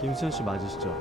김수현 씨 맞으시죠?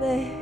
네.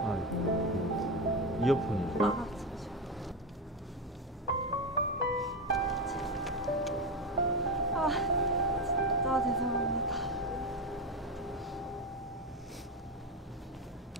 아, 이어폰이요. 아, 잠시만. 아,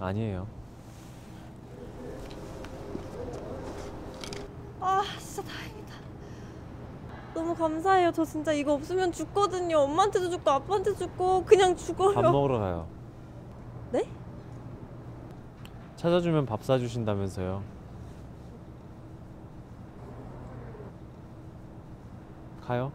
아니에요. 아, 진짜 다행이다. 너무 감사해요. 저 진짜 이거 없으면 죽거든요. 엄마한테도 죽고 아빠한테도 죽고 그냥 죽어요. 밥 먹으러 가요. 네? 찾아주면 밥 사주신다면서요. 가요.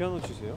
피아노 주세요.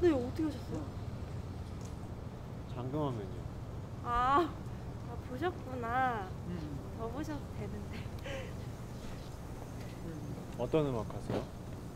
네 어떻게 하셨어요? 잠금하면요. 아, 아 보셨구나. 더 보셔도 되는데. 어떤 음악 하세요?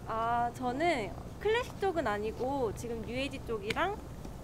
아 저는 클래식 쪽은 아니고 지금 뉴에이지 쪽이랑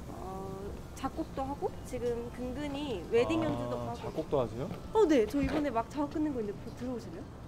어, 작곡도 하고 지금 근근히 웨딩 아, 연주도 하고. 작곡도 하세요? 어, 네. 저 이번에 막 작업 끝낸 거 있는데 보- 들어오실래요?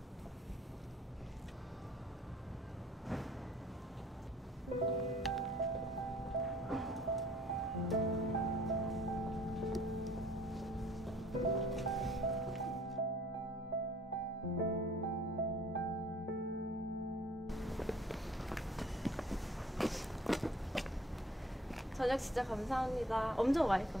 저녁 진짜 감사합니다. 엄청 맛있었어요.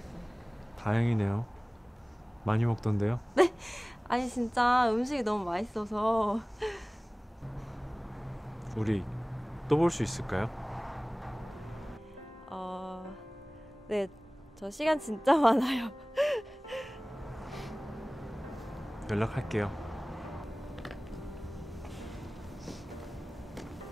다행이네요. 많이 먹던데요? 아니 진짜 음식이 너무 맛있어서 우리 또 볼 수 있을까요? 어, 네, 저 시간 진짜 많아요. 연락할게요.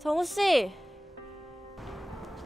정우 씨,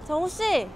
정우 씨.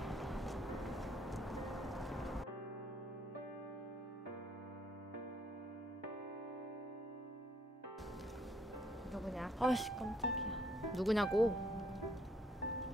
아씨 깜짝이야. 누구냐고?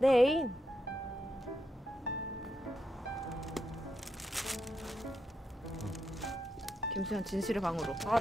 내 애인. 김수현 진실의 방으로. 아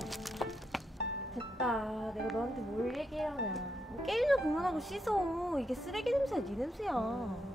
됐다. 내가 너한테 뭘 얘기하냐. 뭐 게임 좀 그만하고 씻어. 이게 쓰레기 냄새야, 네 냄새야.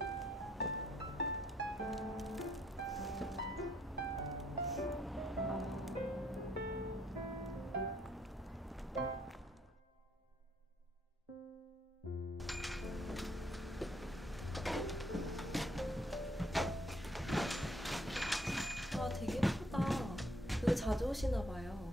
여기 자주 오시나 봐요.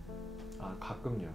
아 가끔요.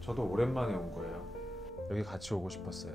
저도 오랜만에 온 거예요. 여기 같이 오고 싶었어요.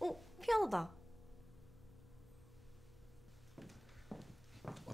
어 피아노다.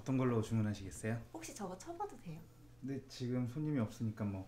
어떤 걸로 주문하시겠어요? 혹시 저거 쳐봐도 돼요? 근데 지금 손님이 없으니까 뭐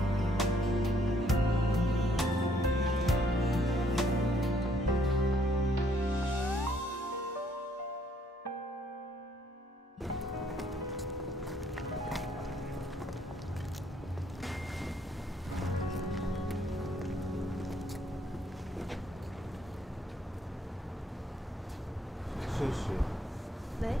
네?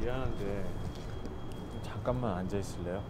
미안한데 좀 잠깐만 앉아 있을래요?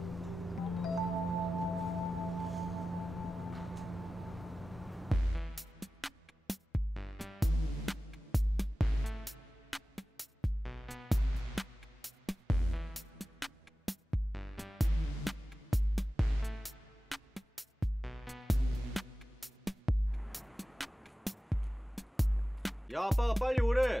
야 아빠가 빨리 오래.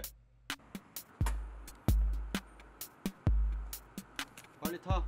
빨리 타